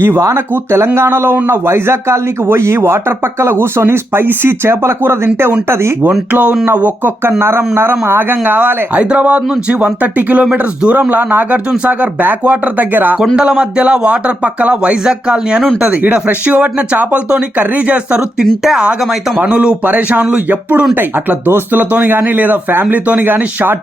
ఈ వానకు తెలంగాణలో ఉన్న వైజాగ్ కాలనీకి పోయి వాటర్ పక్కల కూర్చొని స్పైసీ చేపల కూర తింటే ఉంటది. ఒంట్లో ఉన్న ఒక్కొక్క నరం నరం ఆగం కావాలి. హైదరాబాద్ నుంచి వన్ థర్టీ కిలోమీటర్స్ దూరంలో నాగార్జున సాగర్ బ్యాక్ వాటర్ దగ్గర కొండల మధ్యలో వాటర్ పక్కల వైజాగ్ కాలనీ అని ఉంటది. ఇక్కడ ఫ్రెష్గా పట్టిన చేపలతోని కర్రీ చేస్తారు. తింటే ఆగమైతాం. పనులు పరేషాన్లు ఎప్పుడు ఉంటాయి అట్లా దోస్తులతోని గానీ లేదా ఫ్యామిలీతోని గానీ షార్ట్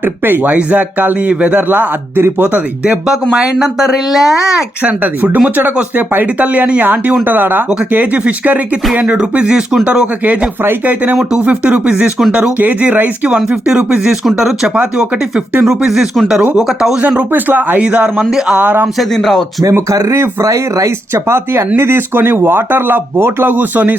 ట్రిప్ అయ్యి వైజాగ్ కాలనీ వెదర్ లా అద్దిరిపోతది. దెబ్బకు మైండ్ అంతా రిలాక్స్ అంటది. ఫుడ్ ముచ్చటకు వస్తే పైడి తల్లి అని ఆంటీ ఉంటదాడ? ఒక కేజీ ఫిష్ కర్రీకి త్రీ హండ్రెడ్ రూపీస్ తీసుకుంటారు. ఒక కేజీ ఫ్రై కి అయితేనేమో టూ ఫిఫ్టీ రూపీస్ తీసుకుంటారు. కేజీ రైస్కి వన్ ఫిఫ్టీ రూపీస్ తీసుకుంటారు. చపాతి ఒకటి ఫిఫ్టీన్ రూపీస్ తీసుకుంటారు. ఒక థౌసండ్ రూపీస్ లా ఐదారు మంది ఆరాంసే తిని రావచ్చు. మేము కర్రీ ఫ్రై రైస్ చపాతి అన్ని తీసుకొని వాటర్ లా బోట్లో కూర్చొని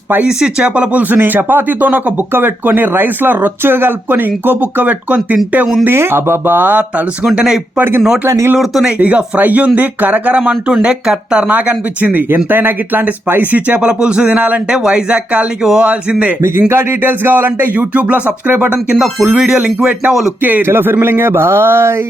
స్పైసీ చేపల పులుసుని చపాతీతో ఒక బుక్క పెట్టుకొని రైస్ లా రొచ్చుగా కలుపుకొని ఇంకో బుక్క పెట్టుకొని తింటే ఉంది. అబాబా తలుసుకుంటేనే ఇప్పటికి నోట్ల నీళ్ళు ఊరుతున్నాయి ఇక ఫ్రై ఉంది కరకరం అంటుండే ఖతర్నాక్ అనిపించింది ఎంతైనా ఇట్లాంటి స్పైసీ చేపల పులుసు తినాలంటే వైజాగ్ కాలనీకి పోవాల్సిందే. మీకు ఇంకా డీటెయిల్స్ కావాలంటే యూట్యూబ్లో సబ్స్క్రైబ్ బటన్ కింద ఫుల్ వీడియో లింక్ పెట్టినా ఓ లుక్ చలో ఫిర్ బాయ్.